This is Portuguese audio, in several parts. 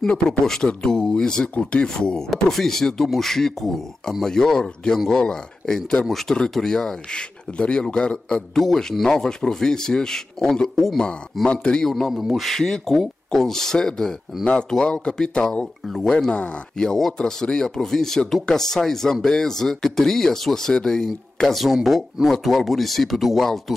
Na proposta do Executivo, a província do Mochico, a maior de Angola em termos territoriais, daria lugar a duas novas províncias, onde uma manteria o nome Mochico com sede na atual capital, Luena, e a outra seria a província do Kassai Zambeze, que teria sua sede em Kazombo, no atual município do Alto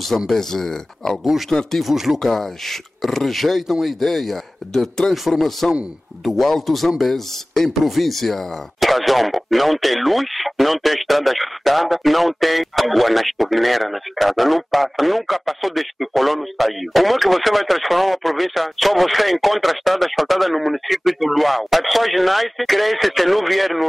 Zambeze. Alguns nativos locais rejeitam a ideia de transformação do Alto Zambeze em província. Kazombo não tem luz, não tem estrada asfaltada, não tem água nas torneiras nas casas, não passa, nunca passou desde que o colono saiu. Como é que você vai transformar uma província? Só você encontra estrada asfaltada no município do Luau. As pessoas nascem, crescem, se não vier no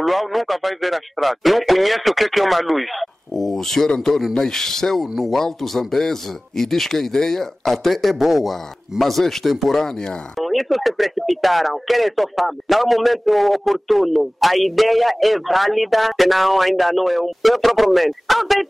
Luau, nunca vai ver a estrada. Não conhece o que é uma luz. O senhor Antônio nasceu no Alto Zambeze e diz que a ideia até é boa, mas é extemporânea. Isso se precipitaram, querem só fama. Não é o momento oportuno. A ideia é válida, senão ainda não é um. É propriamente. Não tem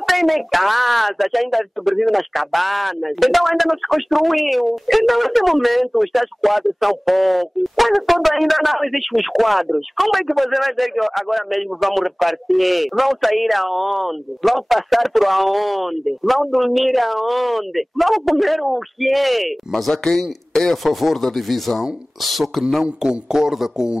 não tem nem casas, ainda sobrevivem nas cabanas. Então ainda não se construiu. Então nesse momento os tais quadros são poucos. Quase todo ainda não existem os quadros. Como é que você vai dizer que agora mesmo vamos repartir? Vão sair aonde? Vão passar por aonde? Vão dormir aonde? Vão comer o quê? Mas há quem é a favor da divisão, só que não concorda com o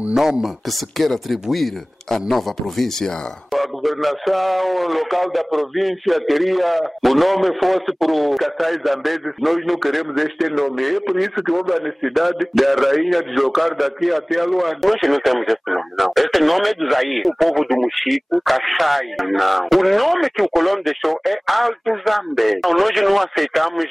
nome que se quer atribuir à nova província. A governação local da província teria o nome fosse para o Kassai Zambeze, nós não queremos este nome. É por isso que houve a necessidade da rainha deslocar daqui até a Luanda. Nós não temos esse nome, não. Esse nome é do Zaire, o povo do Mochico, Kassai, não. O nome que o colono deixou é Alto Zambeze. Nós não aceitamos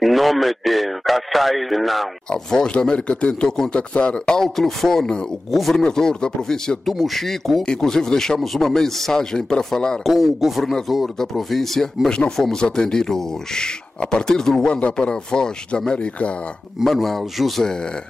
nome de Kassai, não. A Voz da América tentou contactar ao telefone o governador da província do Mochico, inclusive deixamos uma mensagem para falar com o governador da província, mas não fomos atendidos. A partir de Luanda para a Voz da América, Manuel José.